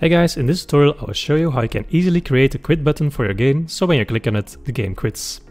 Hey guys, in this tutorial I will show you how you can easily create a quit button for your game, so when you click on it, the game quits.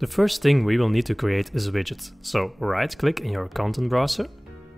The first thing we will need to create is a widget. So right click in your content browser,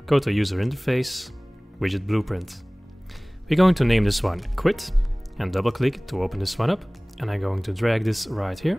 go to user interface, widget blueprint. We're going to name this one quit and double click to open this one up and I'm going to drag this right here.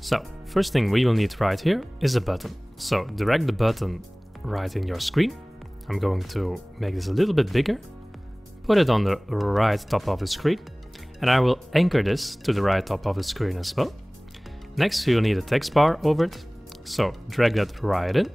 So first thing we will need right here is a button. So drag the button right in your screen. I'm going to make this a little bit bigger put it on the right top of the screen, and I will anchor this to the right top of the screen as well. Next you'll need a text bar over it, so drag that right in.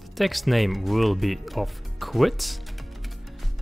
The text name will be of quit,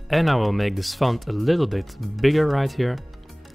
and I will make this font a little bit bigger right here.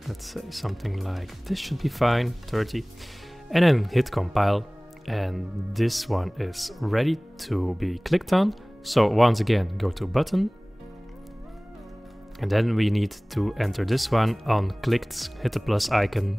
Let's say something like this should be fine, 30. And then hit compile, and this one is ready to be clicked on. So once again, go to button, and then we need to enter this one on clicked, hit the plus icon.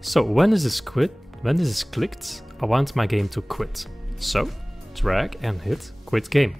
So when is this quit? When this is clicked, I want my game to quit. So drag and hit quit game.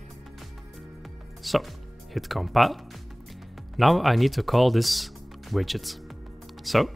So hit compile. Now I need to call this widget. So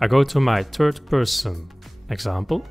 I go to my third person example.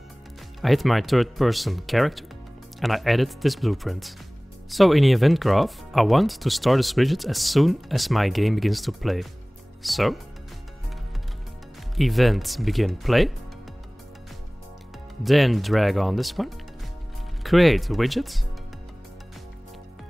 I hit my third person character and I edit this blueprint. So in the event graph, I want to start this widget as soon as my game begins to play. So, event begin play, then drag on this one, create a widget.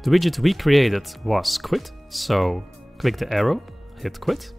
The widget we created was quit, so click the arrow, hit quit.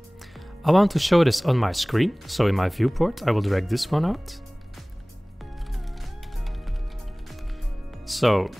I want to show this on my screen, so in my viewport I will drag this one out. So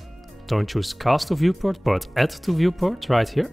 don't choose cast to viewport, but add to viewport right here.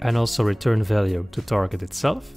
And also return value to target itself.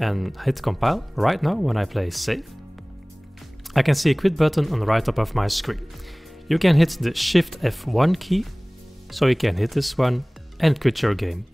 And hit compile right now when I play save. I can see a quit button on the right top of my screen. You can hit the shift F1 key, so you can hit this one and quit your game.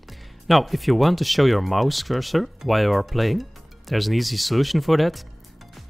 Now, if you want to show your mouse cursor while you are playing, there's an easy solution for that.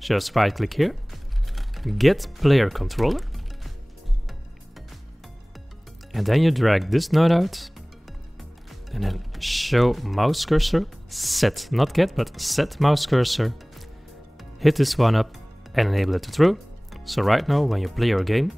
Just right click here, get player controller, and then you drag this node out and then show mouse cursor, set, not get, but set mouse cursor. Hit this one up and enable it to true. So right now when you play your game,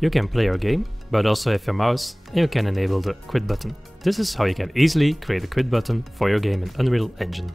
you can play your game, but also have your mouse and you can enable the quit button. This is how you can easily create a quit button for your game in Unreal Engine.